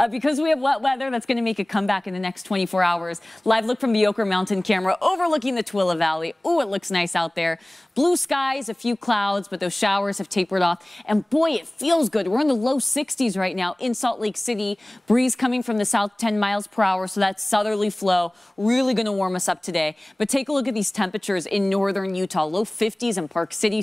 uh, because we have wet weather that's going to make a comeback in the next 24 hours. Live look from the Oquirrh Mountain camera overlooking the Tooele Valley. Oh, it looks nice out there. Blue skies, a few clouds, but those showers have tapered off. And boy, it feels good. We're in the low 60s right now in Salt Lake City. Breeze coming from the south 10 miles per hour, so that southerly flow really going to warm us up today. But take a look at these temperatures in northern Utah. Low 50s in Park City,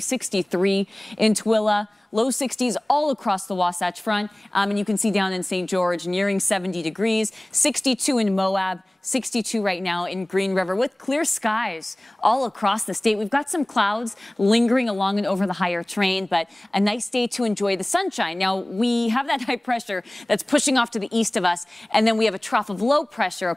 63 in Tooele low 60s all across the Wasatch Front. Um, and you can see down in St. George nearing 70 degrees, 62 in Moab, 62 right now in Green River with clear skies all across the state. We've got some clouds lingering along and over the higher terrain, but a nice day to enjoy the sunshine. Now, we have that high pressure that's pushing off to the east of us, and then we have a trough of low pressure, a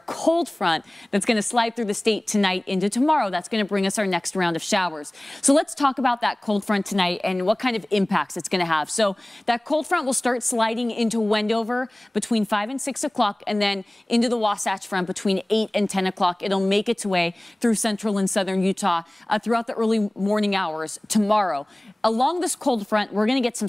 cold front that's going to slide through the state tonight into tomorrow. That's going to bring us our next round of showers. So let's talk about that cold front tonight and what kind of impacts it's going to have. So that cold front will start sliding into Wendover between 5 and 6 o'clock and then into the Wasatch Front between 8 and 10 o'clock. It'll make its way through central and southern Utah uh, throughout the early morning hours tomorrow. Along this cold front, we're going to get some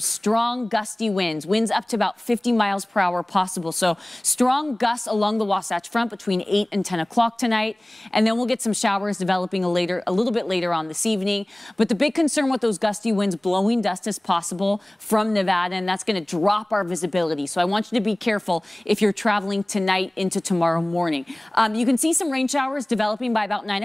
strong gusty winds, winds up to about 50 miles per hour possible. So strong gusts along the Wasatch Front between 8 and 10 o'clock tonight. And then we'll get some showers developing a later, a little bit later on this evening. But the big concern with those gusty winds blowing dust as possible from Nevada, and that's going to drop our visibility. So I want you to be careful if you're traveling tonight into tomorrow morning. Um, you can see some rain showers developing by about 9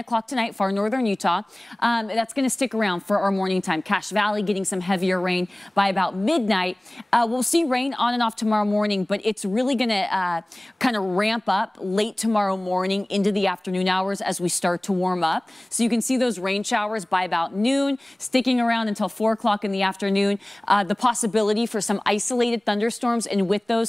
o'clock tonight, far northern Utah. Um, that's going to stick around for our morning time. Cache Valley getting some heavier rain by about midnight. Uh, we'll see rain on and off tomorrow morning, but it's really going to uh, kind of ramp up late tomorrow morning into the afternoon hours as we start to warm up. So you can see those rain showers by about noon, sticking around until 4 o'clock in the afternoon. Uh, the possibility for some isolated thunderstorms, and with those,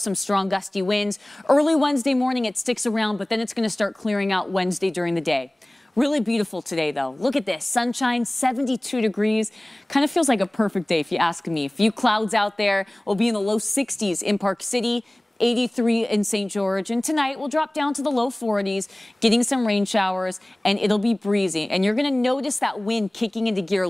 some strong gusty winds. Early Wednesday morning, it sticks around, but then it's going to start clearing out Wednesday during the day. Really beautiful today, though. Look at this. Sunshine, 72 degrees. Kind of feels like a perfect day, if you ask me. A few clouds out there. We'll be in the low 60s in Park City. 83 in St. George. And tonight we'll drop down to the low 40s, getting some rain showers, and it'll be breezy. And you're going to notice that wind kicking into gear a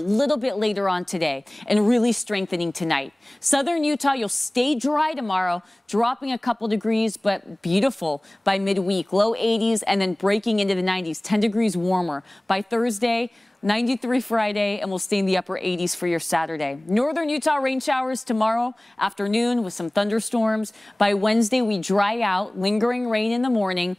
little bit later on today and really strengthening tonight. Southern Utah, you'll stay dry tomorrow, dropping a couple degrees, but beautiful by midweek. Low 80s and then breaking into the 90s, 10 degrees warmer. By Thursday, 93 Friday, and we'll stay in the upper 80s for your Saturday. Northern Utah rain showers tomorrow afternoon with some thunderstorms. By Wednesday, we dry out, lingering rain in the morning.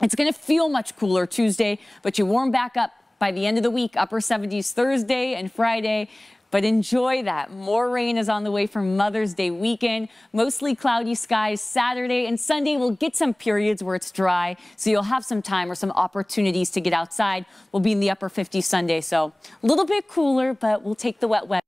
It's going to feel much cooler Tuesday, but you warm back up by the end of the week, upper 70s Thursday and Friday. But enjoy that. More rain is on the way for Mother's Day weekend. Mostly cloudy skies Saturday and Sunday. We'll get some periods where it's dry, so you'll have some time or some opportunities to get outside. We'll be in the upper 50s Sunday, so a little bit cooler, but we'll take the wet weather.